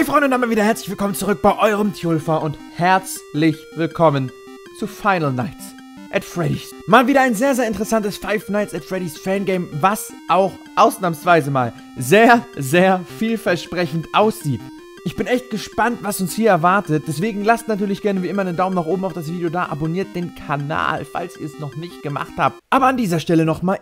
Hi Freunde und damit wieder herzlich willkommen zurück bei eurem Tjulfer und herzlich willkommen zu Final Nights at Freddy's. Mal wieder ein sehr, sehr interessantes Five Nights at Freddy's Fangame, was auch ausnahmsweise mal sehr, sehr vielversprechend aussieht. Ich bin echt gespannt, was uns hier erwartet. Deswegen lasst natürlich gerne wie immer einen Daumen nach oben auf das Video da. Abonniert den Kanal, falls ihr es noch nicht gemacht habt. Aber an dieser Stelle nochmal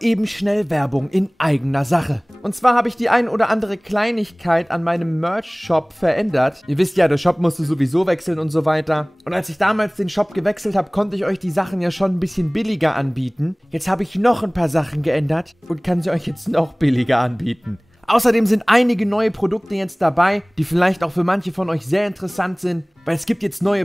eben schnell Werbung in eigener Sache. Und zwar habe ich die ein oder andere Kleinigkeit an meinem Merch-Shop verändert. Ihr wisst ja, der Shop musste sowieso wechseln und so weiter. Und als ich damals den Shop gewechselt habe, konnte ich euch die Sachen ja schon ein bisschen billiger anbieten. Jetzt habe ich noch ein paar Sachen geändert und kann sie euch jetzt noch billiger anbieten. Außerdem sind einige neue Produkte jetzt dabei, die vielleicht auch für manche von euch sehr interessant sind, weil es gibt jetzt neue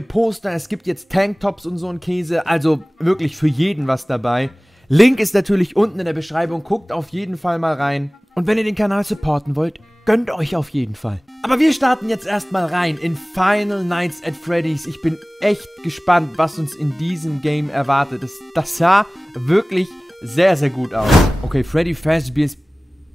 Poster, es gibt jetzt Tanktops und so ein Käse, also wirklich für jeden was dabei. Link ist natürlich unten in der Beschreibung, guckt auf jeden Fall mal rein. Und wenn ihr den Kanal supporten wollt, gönnt euch auf jeden Fall. Aber wir starten jetzt erstmal rein in Final Nights at Freddy's. Ich bin echt gespannt, was uns in diesem Game erwartet. Das, das sah wirklich sehr, sehr gut aus. Okay, Freddy Fazbear's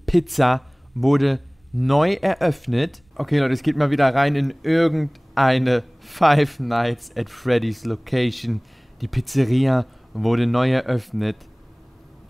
Pizza wurde neu eröffnet. Okay, Leute, es geht mal wieder rein in irgendeine Five Nights at Freddy's Location. Die Pizzeria wurde neu eröffnet.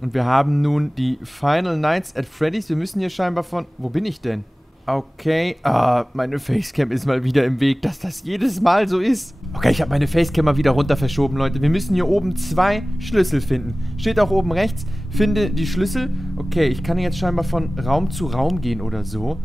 Und wir haben nun die Final Nights at Freddy's. Wir müssen hier scheinbar von... Wo bin ich denn? Okay. Ah, meine Facecam ist mal wieder im Weg, dass das jedes Mal so ist. Okay, ich habe meine Facecam mal wieder runter verschoben, Leute. Wir müssen hier oben zwei Schlüssel finden. Steht auch oben rechts. Finde die Schlüssel. Okay, ich kann jetzt scheinbar von Raum zu Raum gehen oder so.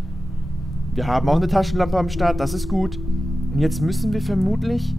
Wir haben auch eine Taschenlampe am Start. Das ist gut. Und jetzt müssen wir vermutlich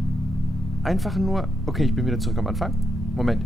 einfach nur... Okay, ich bin wieder zurück am Anfang. Moment.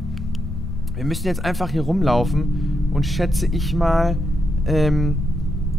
Wir müssen jetzt einfach hier rumlaufen und schätze ich mal ähm,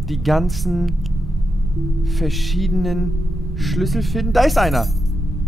die ganzen verschiedenen Schlüssel finden. Da ist einer.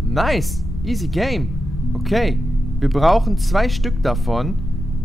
Nice. Easy game. Okay. Wir brauchen zwei Stück davon.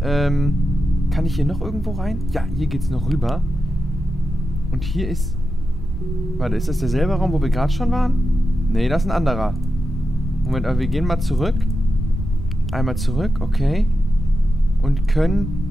Ähm, kann ich hier noch irgendwo rein? Ja, hier geht's noch rüber. Und hier ist... Warte, ist das derselbe Raum, wo wir gerade schon waren? Nee, das ist ein anderer. Moment, aber wir gehen mal zurück. Einmal zurück, okay. Und können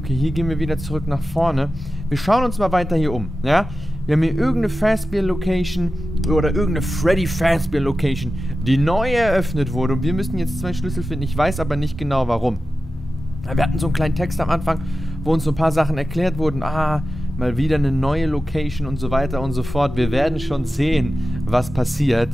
Okay, hier gehen wir wieder zurück nach vorne. Wir schauen uns mal weiter hier um, ja? Wir haben hier irgendeine Fazbear-Location oder irgendeine Freddy Fazbear-Location, die neu eröffnet wurde. Und wir müssen jetzt zwei Schlüssel finden. Ich weiß aber nicht genau, warum. Wir hatten so einen kleinen Text am Anfang, wo uns so ein paar Sachen erklärt wurden. Ah, mal wieder eine neue Location und so weiter und so fort. Wir werden schon sehen, was passiert.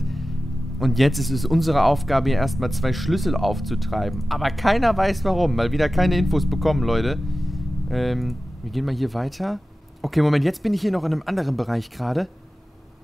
Und jetzt ist es unsere Aufgabe, hier erstmal zwei Schlüssel aufzutreiben. Aber keiner weiß warum. Mal wieder keine Infos bekommen, Leute. Ähm, wir gehen mal hier weiter. Okay, Moment, jetzt bin ich hier noch in einem anderen Bereich gerade.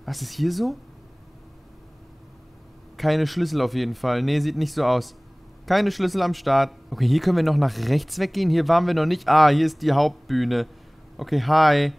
Was ist hier so? Keine Schlüssel auf jeden Fall. Nee, sieht nicht so aus. Keine Schlüssel am Start. Okay, hier können wir noch nach rechts weggehen. Hier waren wir noch nicht. Ah, hier ist die Hauptbühne. Okay, hi.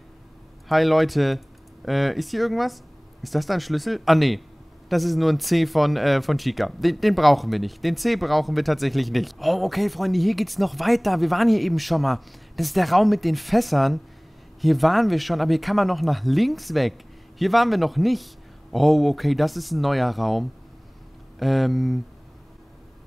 Hi, Leute. Äh, ist hier irgendwas? Ist das da ein Schlüssel? Ah, nee. Das ist nur ein C von, äh, von Chica. Den, den, brauchen wir nicht. Den C brauchen wir tatsächlich nicht. Oh, okay, Freunde, hier geht's noch weiter. Wir waren hier eben schon mal. Das ist der Raum mit den Fässern. Hier waren wir schon, aber hier kann man noch nach links weg. Hier waren wir noch nicht. Oh, okay, das ist ein neuer Raum. Ähm,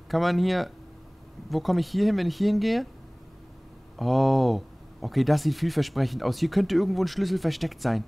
kann man hier... Wo komme ich hier hin, wenn ich hier hingehe? Oh, okay, das sieht vielversprechend aus. Hier könnte irgendwo ein Schlüssel versteckt sein.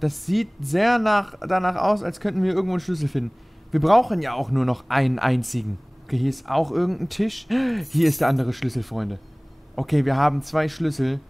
Das sieht sehr nach, danach aus, als könnten wir irgendwo einen Schlüssel finden. Wir brauchen ja auch nur noch einen einzigen. Okay, hier ist auch irgendein Tisch. Hier ist der andere Schlüssel, Freunde. Okay, wir haben zwei Schlüssel.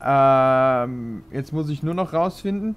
Ähm, jetzt muss ich nur noch rausfinden,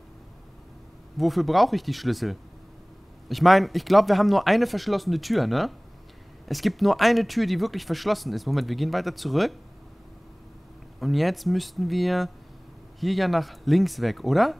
wofür brauche ich die Schlüssel? Ich meine, ich glaube, wir haben nur eine verschlossene Tür, ne? Es gibt nur eine Tür, die wirklich verschlossen ist. Moment, wir gehen weiter zurück. Und jetzt müssten wir hier ja nach links weg, oder?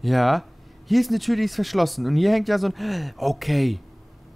Ja. Hier ist eine Tür, die ist verschlossen. Und hier hängt ja so ein... Okay.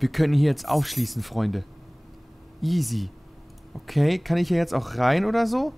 Wir können hier jetzt aufschließen, Freunde. Easy. Okay, kann ich hier jetzt auch rein oder so?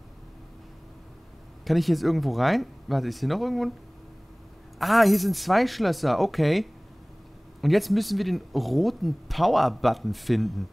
Kann ich jetzt irgendwo rein? Warte, ist hier noch irgendwo ein... Ah, hier sind zwei Schlösser, okay. Und jetzt müssen wir den roten Power-Button finden.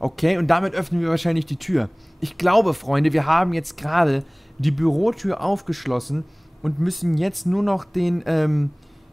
Okay, und damit öffnen wir wahrscheinlich die Tür. Ich glaube, Freunde, wir haben jetzt gerade die Bürotür aufgeschlossen und müssen jetzt nur noch den, ähm,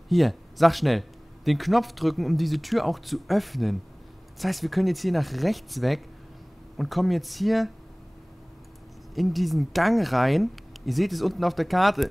hier, sag schnell, den Knopf drücken, um diese Tür auch zu öffnen. Das heißt, wir können jetzt hier nach rechts weg und kommen jetzt hier in diesen Gang rein. Ihr seht es unten auf der Karte.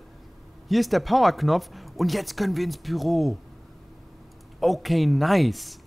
Hier ist der Power-Knopf und jetzt können wir ins Büro. Okay, nice.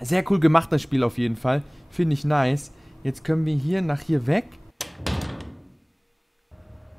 Sehr cool gemacht, das Spiel auf jeden Fall. Finde ich nice. Jetzt können wir hier nach hier weg.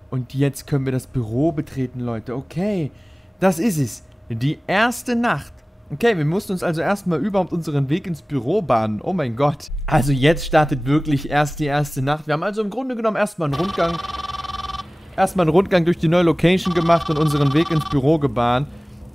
Und jetzt können wir das Büro betreten, Leute. Okay, das ist es. Die erste Nacht. Okay, wir mussten uns also erstmal überhaupt unseren Weg ins Büro bahnen. Oh mein Gott. Also jetzt startet wirklich erst die erste Nacht. Wir haben also im Grunde genommen erstmal einen Rundgang... Erstmal einen Rundgang durch die neue Location gemacht und unseren Weg ins Büro gebahnt.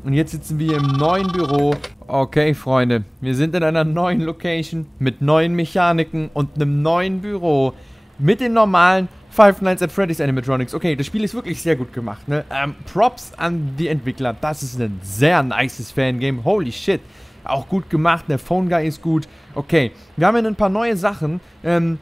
Und jetzt sitzen wir im neuen Büro. Okay, Freunde. Wir sind in einer neuen Location mit neuen Mechaniken und einem neuen Büro. Mit den normalen Five Nights at Freddy's Animatronics. Okay, das Spiel ist wirklich sehr gut gemacht, ne? Ähm, Props an die Entwickler. Das ist ein sehr nices Fangame. Holy shit. Auch gut gemacht. Der Phone Guy ist gut. Okay, wir haben hier ein paar neue Sachen. Ähm,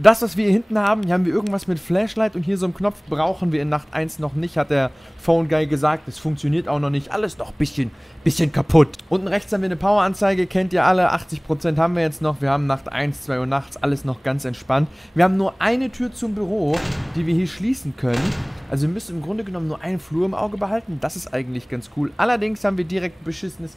das, was wir hier hinten haben, hier haben wir irgendwas mit Flashlight und hier so einen Knopf brauchen wir in Nacht 1 noch nicht, hat der Phone Guy gesagt. Es funktioniert auch noch nicht. Alles noch ein bisschen, bisschen kaputt. Unten rechts haben wir eine Poweranzeige, kennt ihr alle. 80% haben wir jetzt noch. Wir haben Nacht 1, 2 Uhr nachts, alles noch ganz entspannt. Wir haben nur eine Tür zum Büro, die wir hier schließen können. Also wir müssen im Grunde genommen nur einen Flur im Auge behalten. Das ist eigentlich ganz cool. Allerdings haben wir direkt ein beschissenes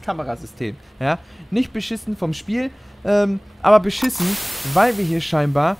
Kamerasystem. Ja? Nicht beschissen vom Spiel, ähm, aber beschissen, weil wir hier scheinbar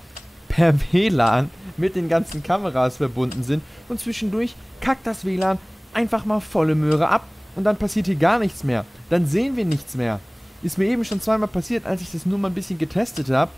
per WLAN mit den ganzen Kameras verbunden sind und zwischendurch kackt das WLAN einfach mal volle Möhre ab und dann passiert hier gar nichts mehr. Dann sehen wir nichts mehr. Ist mir eben schon zweimal passiert, als ich das nur mal ein bisschen getestet habe.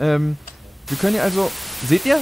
Ähm, wir können hier also, seht ihr?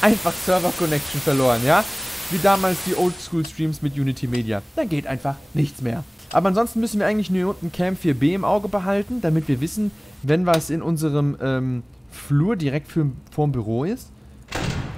Einfach Server-Connection verloren, ja? Wie damals die Oldschool-Streams mit Unity Media. Dann geht einfach nichts mehr. Aber ansonsten müssen wir eigentlich nur unten Cam 4B im Auge behalten, damit wir wissen, wenn was in unserem ähm, Flur direkt für, vorm Büro ist.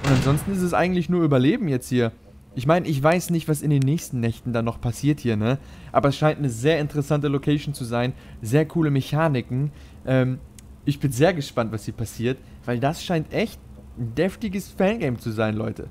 Und ansonsten ist es eigentlich nur Überleben jetzt hier. Ich meine, ich weiß nicht, was in den nächsten Nächten dann noch passiert hier, ne? Aber es scheint eine sehr interessante Location zu sein. Sehr coole Mechaniken. Ähm, ich bin sehr gespannt, was hier passiert, weil das scheint echt ein deftiges Fangame zu sein, Leute.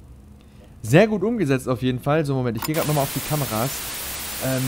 Sehr gut umgesetzt auf jeden Fall. So, Moment, ich gehe gerade nochmal auf die Kameras. Ähm,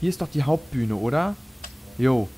hier ist doch die Hauptbühne, oder? Jo,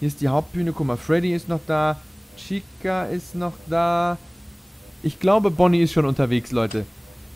hier ist die Hauptbühne. Guck mal, Freddy ist noch da. Chica ist noch da. Ich glaube, Bonnie ist schon unterwegs, Leute.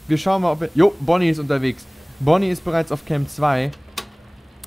Wir schauen mal, ob wir... Jo, Bonnie ist unterwegs. Bonnie ist bereits auf Camp 2.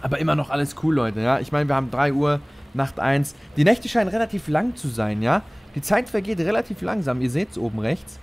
Aber immer noch alles cool, Leute, ja. Ich meine, wir haben 3 Uhr, Nacht 1. Die Nächte scheinen relativ lang zu sein, ja. Die Zeit vergeht relativ langsam. Ihr seht es oben rechts.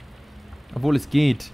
Obwohl es geht.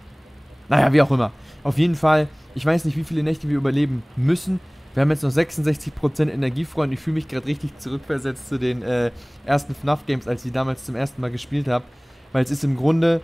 Naja, wie auch immer. Auf jeden Fall, ich weiß nicht, wie viele Nächte wir überleben müssen. Wir haben jetzt noch 66% Energiefreund. Ich fühle mich gerade richtig zurückversetzt zu den äh, ersten FNAF-Games, als ich damals zum ersten Mal gespielt habe. Weil es ist im Grunde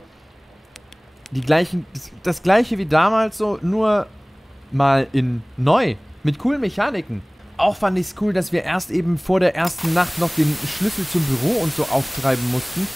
die gleichen, das, das gleiche wie damals so, nur mal in neu. Mit coolen Mechaniken. Auch fand ich es cool, dass wir erst eben vor der ersten Nacht noch den Schlüssel zum Büro und so auftreiben mussten.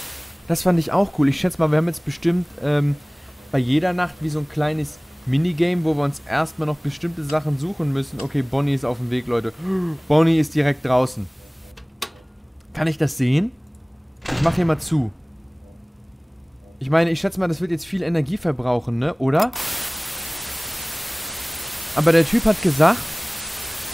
Das fand ich auch cool. Ich schätze mal, wir haben jetzt bestimmt ähm, bei jeder Nacht wie so ein kleines Minigame, wo wir uns erstmal noch bestimmte Sachen suchen müssen. Okay, Bonnie ist auf dem Weg, Leute. Bonnie ist direkt draußen. Kann ich das sehen? Ich mache hier mal zu. Ich meine, ich schätze mal, das wird jetzt viel Energie verbrauchen, ne? Oder? Aber der Typ hat gesagt...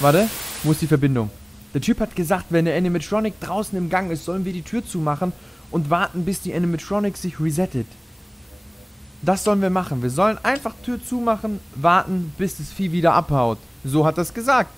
Warte, wo ist die Verbindung? Der Typ hat gesagt, wenn der Animatronic draußen im Gang ist, sollen wir die Tür zumachen und warten, bis die Animatronic sich resettet. Das sollen wir machen. Wir sollen einfach Tür zumachen, warten, bis das Vieh wieder abhaut. So hat es gesagt.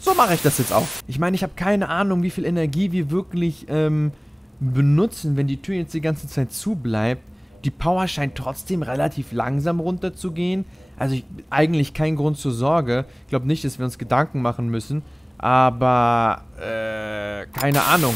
So mache ich das jetzt auch. Ich meine, ich habe keine Ahnung, wie viel Energie wir wirklich ähm, benutzen, wenn die Tür jetzt die ganze Zeit zu bleibt. Die Power scheint trotzdem relativ langsam runterzugehen. Also ich, eigentlich kein Grund zur Sorge. Ich glaube nicht, dass wir uns Gedanken machen müssen. Aber, äh, keine Ahnung.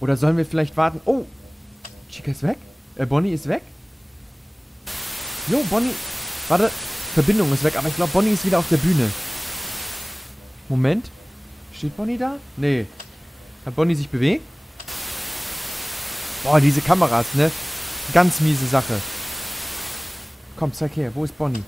Oder sollen wir vielleicht warten? Oh, Chica ist weg? Äh, Bonnie ist weg? Jo, Bonnie. Warte. Verbindung ist weg, aber ich glaube, Bonnie ist wieder auf der Bühne. Moment. Steht Bonnie da? Nee. Hat Bonnie sich bewegt? Boah, diese Kameras, ne? Ganz miese Sache. Komm, zeig her. Wo ist Bonnie?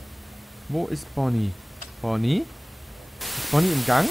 Wo ist Bonnie? Bonnie? Ist Bonnie im Gang?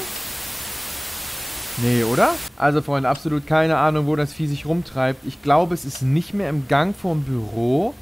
Nee, oder? Also, Freunde, absolut keine Ahnung, wo das Vieh sich rumtreibt. Ich glaube, es ist nicht mehr im Gang vorm Büro.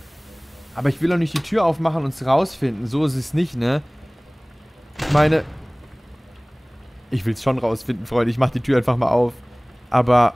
Aber ich will doch nicht die Tür aufmachen und es rausfinden. So ist es nicht, ne? Ich meine... Ich will es schon rausfinden, Freunde. Ich mache die Tür einfach mal auf. Aber...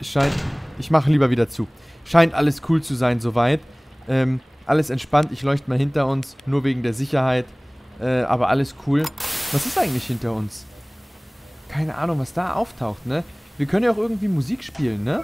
Scheint... Ich mache lieber wieder zu. Scheint alles cool zu sein soweit. Ähm, alles entspannt. Ich leuchte mal hinter uns. Nur wegen der Sicherheit. Äh, aber alles cool. Was ist eigentlich hinter uns? keine Ahnung, was da auftaucht, ne? Wir können ja auch irgendwie Musik spielen, ne?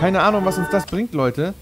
Keine Ahnung, was uns das bringt, Leute.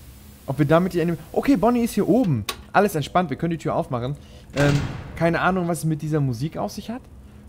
Ob wir damit die Anime... Okay, Bonnie ist hier oben. Alles entspannt, wir können die Tür aufmachen. Ähm, keine Ahnung, was es mit dieser Musik auf sich hat.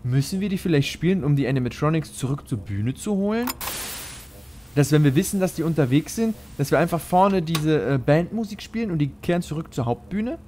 Müssen wir die vielleicht spielen, um die Animatronics zurück zur Bühne zu holen? Dass wenn wir wissen, dass die unterwegs sind, dass wir einfach vorne diese äh, Bandmusik spielen und die kehren zurück zur Hauptbühne?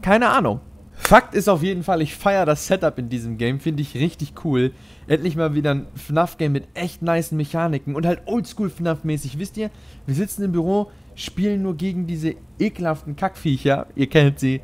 Keine Ahnung. Fakt ist auf jeden Fall, ich feiere das Setup in diesem Game, finde ich richtig cool. Endlich mal wieder ein FNAF-Game mit echt nice Mechaniken und halt oldschool FNAF-mäßig. Wisst ihr, wir sitzen im Büro, spielen nur gegen diese ekelhaften Kackviecher, ihr kennt sie.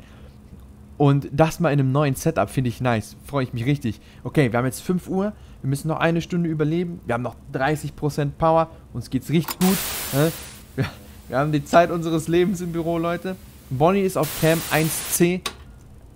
Und das mal in einem neuen Setup finde ich nice, freue ich mich richtig. Okay, wir haben jetzt 5 Uhr, wir müssen noch eine Stunde überleben, wir haben noch 30% Power, uns geht's richtig gut. Ne? Wir, wir haben die Zeit unseres Lebens im Büro, Leute. Bonnie ist auf Cam 1C,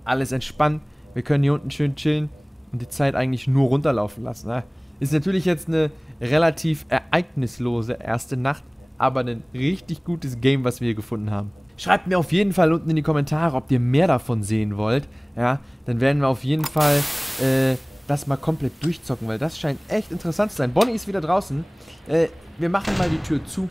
alles entspannt. Wir können hier unten schön chillen und die Zeit eigentlich nur runterlaufen lassen. Ne? Ist natürlich jetzt eine relativ ereignislose erste Nacht, aber ein richtig gutes Game, was wir hier gefunden haben. Schreibt mir auf jeden Fall unten in die Kommentare, ob ihr mehr davon sehen wollt. Ja, dann werden wir auf jeden Fall äh, das mal komplett durchzocken, weil das scheint echt interessant zu sein. Bonnie ist wieder draußen. Äh, wir machen mal die Tür zu.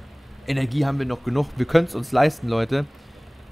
Energie haben wir noch genug. Wir können es uns leisten, Leute.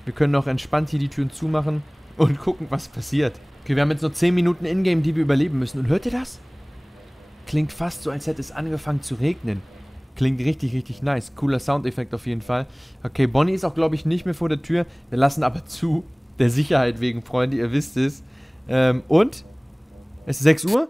Wir können noch entspannt hier die Türen zumachen und gucken, was passiert. Okay, wir haben jetzt noch 10 Minuten Ingame, die wir überleben müssen. Und hört ihr das? Klingt fast so, als hätte es angefangen zu regnen. Klingt richtig, richtig nice. Cooler Soundeffekt auf jeden Fall. Okay, Bonnie ist auch, glaube ich, nicht mehr vor der Tür. Wir lassen aber zu. Der Sicherheit wegen, Freunde, ihr wisst es. Ähm, und? Es ist 6 Uhr.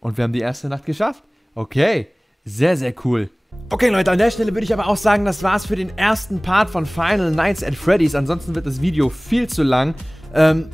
Und wir haben die erste Nacht geschafft. Okay, sehr, sehr cool. Okay, Leute, an der Stelle würde ich aber auch sagen, das war's für den ersten Part von Final Nights at Freddy's. Ansonsten wird das Video viel zu lang. Ähm,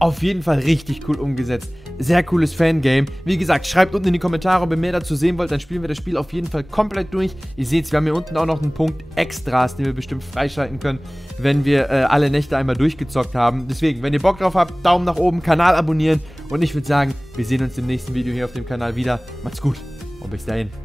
auf jeden Fall richtig cool umgesetzt. Sehr cooles Fangame. Wie gesagt, schreibt unten in die Kommentare, ob ihr mehr dazu sehen wollt. Dann spielen wir das Spiel auf jeden Fall komplett durch. Ihr seht wir haben hier unten auch noch einen Punkt Extras, den wir bestimmt freischalten können, wenn wir äh, alle Nächte einmal durchgezockt haben. Deswegen, wenn ihr Bock drauf habt, Daumen nach oben, Kanal abonnieren. Und ich würde sagen, wir sehen uns im nächsten Video hier auf dem Kanal wieder. Macht's gut und bis dahin.